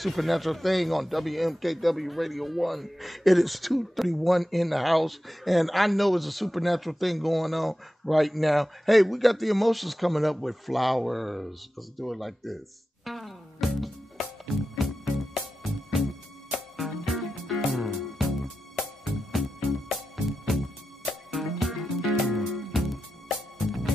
Supernatural Thing on WMKW Radio 1. It is 231 in the house, and I know it's a supernatural thing going on right now. Hey, we got the emotions coming up with flowers. Let's do it like this.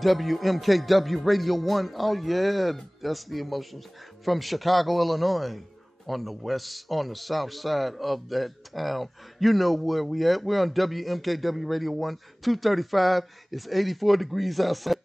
WMKW Radio 1. Oh yeah, that's the emotions from Chicago, Illinois on the west on the south side of that town. You know where we at. We're on WMKW Radio 1 235. It's 84 degrees outside.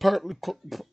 Partly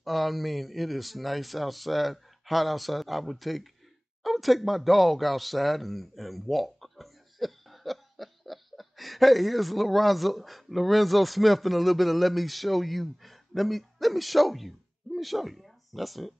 I mean, it is nice outside, hot outside. I would take I would take my dog outside and, and walk. Hey, here's Lorenzo Lorenzo Smith and a little bit of let me show you. Let me let me show you. Let me show you. That's it.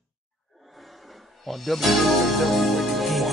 On Radio. Hey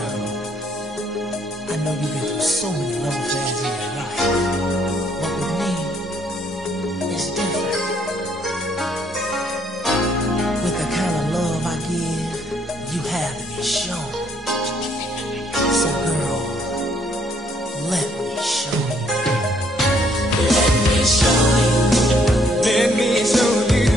I know you've been through so many love affairs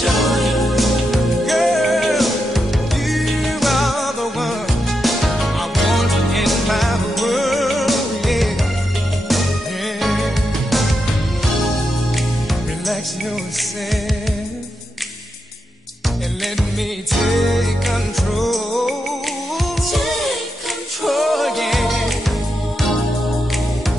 show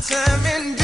our time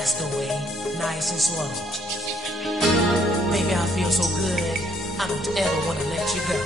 that's the way. Nice and slow. Baby, I feel so good. I don't ever want to let you go.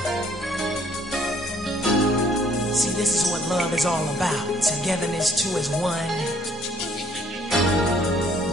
See, this is what love is all about. Togetherness two is one.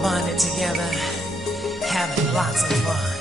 Bonded together, having lots of fun.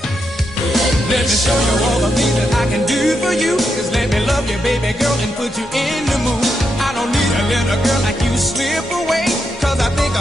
Let me show you all the things that I can do for you. Just let me love you, baby girl, and put you in the mood. I don't need a girl like you slip away.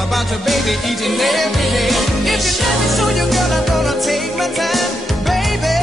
About you, baby, each and every day. If you let me show you, girl, I'm gonna take my time. Baby,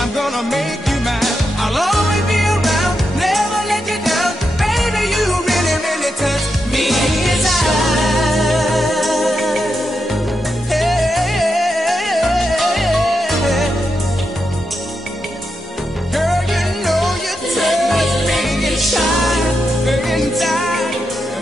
I'm gonna make you mine. I'll always be around, never let you down. Baby, you really, really touch me inside,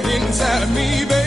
inside of me, baby.